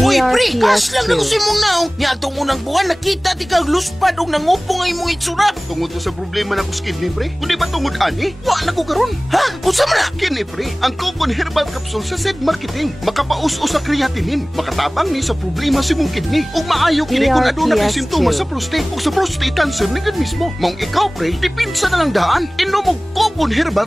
Uy, pre, kas lang na ko si mong naong. Niya itong unang buwan, nakita ti kag luspad o nangupong ay mong itsura. Tungod to sa problema na ko sa kidney, pre. Kundi ba tungod ani? Wa na ko karon. Ha? Unsa man na? Kini, pre, ang Kokon Herbal Capsule sa Zed Marketing. Makapaus-o sa creatinine. Makatabang ni sa problema si mong kidney. Ug maayo kini kung aduna kay sintomas sa prostate o sa prostate cancer ni mismo. Mong ikaw, pre, dipinsa na lang daan. Inom Kokon Herbal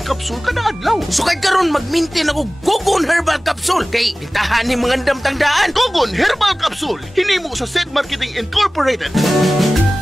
Capsule kada adlaw. So kay karon mag-maintain ako Gogon Herbal Capsule kay bitahan ni mga damtang daan. Herbal Capsule. Hinimo sa Zed Marketing Incorporated.